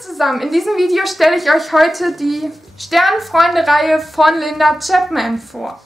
zusammen, in diesem Video stelle ich euch heute die Sternenfreunde-Reihe von Linda Chapman vor.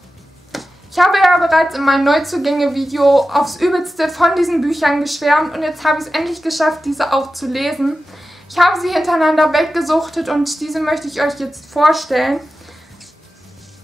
Ich habe ja bereits in meinem Neuzugänge-Video aufs Übelste von diesen Büchern geschwärmt und jetzt habe ich es endlich geschafft, diese auch zu lesen. Ich habe sie hintereinander weggesuchtet und diese möchte ich euch jetzt vorstellen.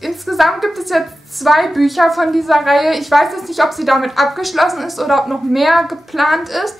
Insgesamt gibt es jetzt zwei Bücher von dieser Reihe. Ich weiß jetzt nicht, ob sie damit abgeschlossen ist oder ob noch mehr geplant ist.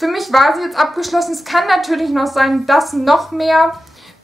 Für mich war sie jetzt abgeschlossen. Es kann natürlich noch sein, dass noch mehr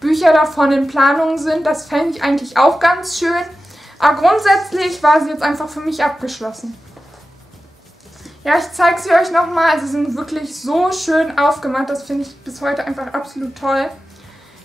Bücher davon in Planung sind. Das fände ich eigentlich auch ganz schön. Aber grundsätzlich war sie jetzt einfach für mich abgeschlossen. Ja, ich zeige sie euch nochmal. Sie sind wirklich so schön aufgemacht. Das finde ich bis heute einfach absolut toll.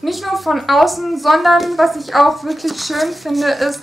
Nicht nur von außen, sondern was ich auch wirklich schön finde, ist,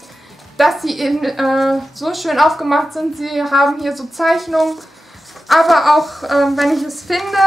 dass sie in, äh, so schön aufgemacht sind. Sie haben hier so Zeichnungen aber auch, ähm, wenn ich es finde,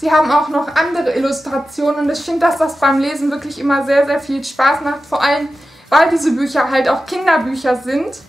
sie haben auch noch andere Illustrationen und ich finde, dass das beim Lesen wirklich immer sehr, sehr viel Spaß macht, vor allem, weil diese Bücher halt auch Kinderbücher sind.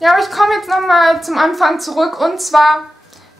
Ja, aber ich komme jetzt nochmal zum Anfang zurück und zwar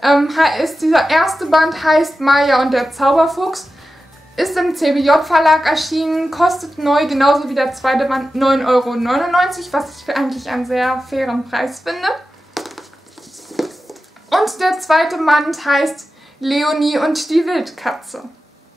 ähm, ist dieser erste Band heißt Maya und der Zauberfuchs, ist im CBJ Verlag erschienen, kostet neu genauso wie der zweite Band 9,99 Euro, was ich eigentlich einen sehr fairen Preis finde. Und der zweite Band heißt Leonie und die Wildkatze.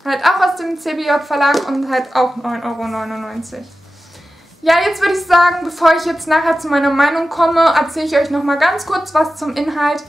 Halt auch aus dem CBJ Verlag und halt auch 9,99 Euro. Ja, jetzt würde ich sagen, bevor ich jetzt nachher zu meiner Meinung komme, erzähle ich euch nochmal ganz kurz was zum Inhalt.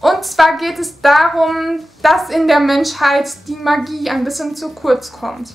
Und zwar geht es darum, dass in der Menschheit die Magie ein bisschen zu kurz kommt.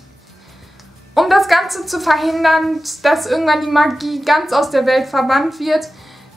Um das Ganze zu verhindern, dass irgendwann die Magie ganz aus der Welt verbannt wird,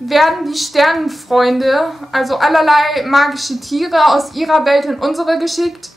werden die Sternenfreunde, also allerlei magische Tiere aus ihrer Welt in unsere geschickt,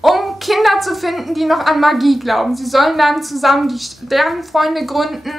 um Kinder zu finden, die noch an Magie glauben. Sie sollen dann zusammen die Sternenfreunde gründen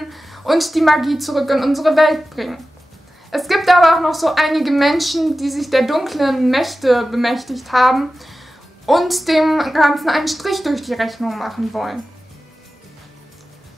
und die Magie zurück in unsere Welt bringen. Es gibt aber auch noch so einige Menschen, die sich der dunklen Mächte bemächtigt haben und dem Ganzen einen Strich durch die Rechnung machen wollen.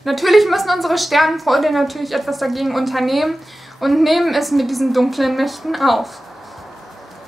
Natürlich müssen unsere Sternenfreunde natürlich etwas dagegen unternehmen und nehmen es mit diesen dunklen Mächten auf.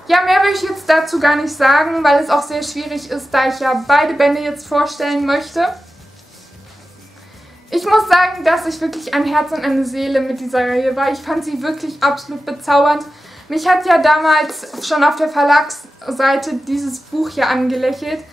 Ja, mehr will ich jetzt dazu gar nicht sagen, weil es auch sehr schwierig ist, da ich ja beide Bände jetzt vorstellen möchte. Ich muss sagen, dass ich wirklich ein Herz und eine Seele mit dieser Reihe war. Ich fand sie wirklich absolut bezaubernd. Mich hat ja damals schon auf der Verlagsseite dieses Buch hier angelächelt.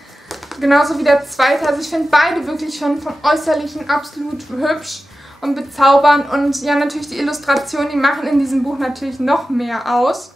Genauso wie der zweite. Also ich finde beide wirklich schon von Äußerlichen absolut hübsch und bezaubern. Und ja, natürlich die Illustrationen, die machen in diesem Buch natürlich noch mehr aus.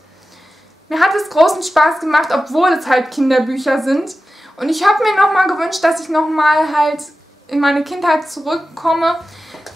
Mir hat es großen Spaß gemacht, obwohl es halt Kinderbücher sind. Und ich habe mir nochmal gewünscht, dass ich nochmal halt in meine Kindheit zurückkomme.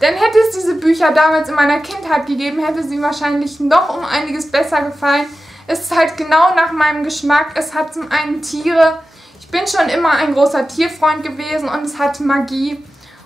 Denn hätte es diese Bücher damals in meiner Kindheit gegeben, hätte sie wahrscheinlich noch um einiges besser gefallen. Es ist halt genau nach meinem Geschmack. Es hat zum einen Tiere. Ich bin schon immer ein großer Tierfreund gewesen und es hat Magie.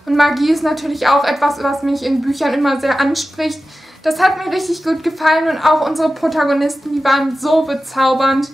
Und Magie ist natürlich auch etwas, was mich in Büchern immer sehr anspricht. Das hat mir richtig gut gefallen und auch unsere Protagonisten, die waren so bezaubernd.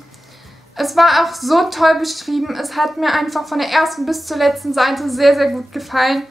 Es war auch so toll beschrieben. Es hat mir einfach von der ersten bis zur letzten Seite sehr, sehr gut gefallen.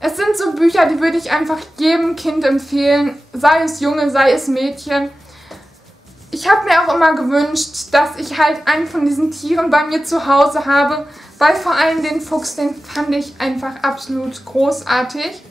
Es sind so Bücher, die würde ich einfach jedem Kind empfehlen, sei es Junge, sei es Mädchen. Ich habe mir auch immer gewünscht, dass ich halt einen von diesen Tieren bei mir zu Hause habe, weil vor allem den Fuchs, den fand ich einfach absolut großartig.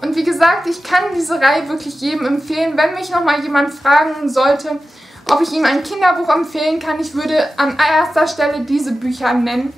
Und wie gesagt, ich kann diese Reihe wirklich jedem empfehlen. Wenn mich nochmal jemand fragen sollte, ob ich ihm ein Kinderbuch empfehlen kann, ich würde an erster Stelle diese Bücher nennen.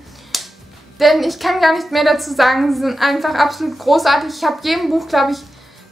Denn ich kann gar nicht mehr dazu sagen, sie sind einfach absolut großartig. Ich habe jedem Buch, glaube ich,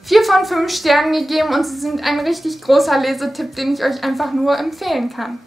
4 von 5 Sternen gegeben und sie sind ein richtig großer Lesetipp, den ich euch einfach nur empfehlen kann.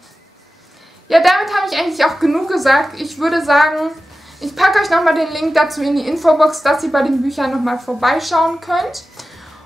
Ja, damit habe ich eigentlich auch genug gesagt. Ich würde sagen, ich packe euch nochmal den Link dazu in die Infobox, dass ihr bei den Büchern nochmal vorbeischauen könnt.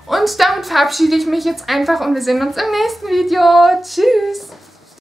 Und damit verabschiede ich mich jetzt einfach und wir sehen uns im nächsten Video. Tschüss!